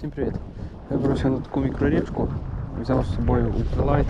Всім привіт! Я Вибрався на таку мікрорічку, взяв з собою ультралайт,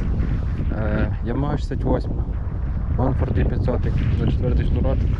Yamaha 68, Manford 500, за четвертий шнурочок.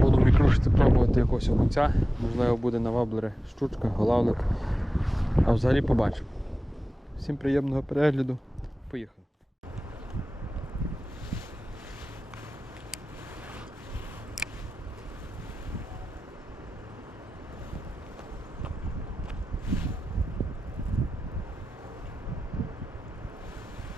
Буду мікрушити пробувати якогось окунця, можливо буде на ваблери штучка, голавлик. А взагалі побачимо. Всім приємного перегляду. Поїхали.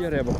Є риба.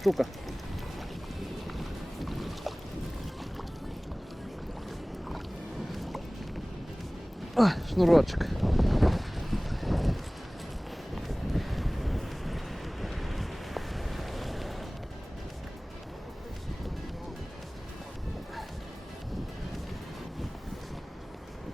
Штука. А, шнурочок.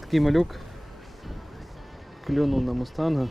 Такий малюк клюнув на мустанга.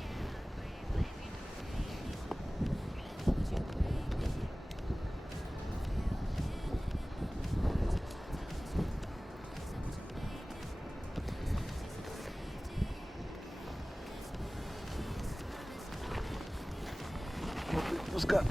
Пуска.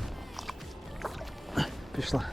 Пішла.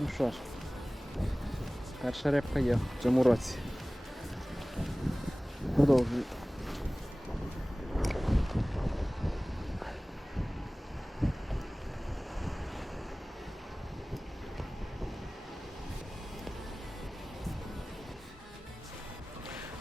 Ну що ж, перша рибка є в цьому році. Продовжую.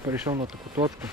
Перейшов на таку точку.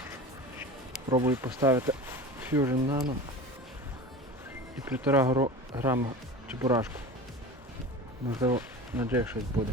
Пробую поставити Fusion Nano і півтора грама чебурашку. Можливо на джек щось буде.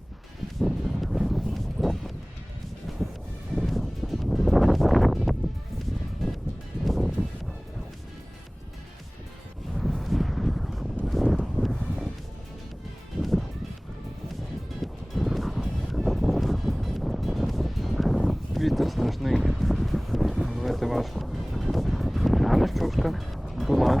Була.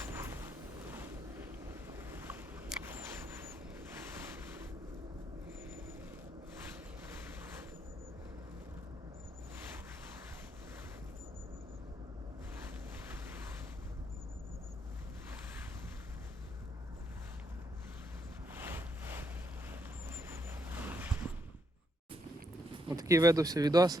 Отакий видався відос.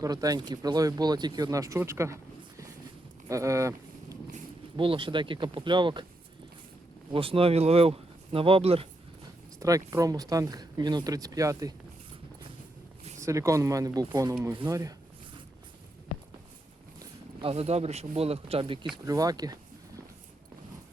Коротенький. При лові була тільки одна щучка. Е, було ще декілька покльовок. В основі ловив на воблер. Страйк Pro Mustang мінус 35. Силікон у мене був в повному ігнорі. Але добре, що були хоча б якісь клюваки.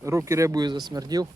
Руки рибою засмердів.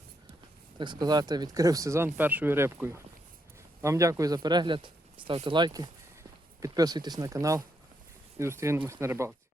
Так сказати, відкрив сезон першою рибкою. Вам дякую за перегляд. Ставте лайки, підписуйтесь на канал і зустрінемось на рибалці.